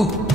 Oh!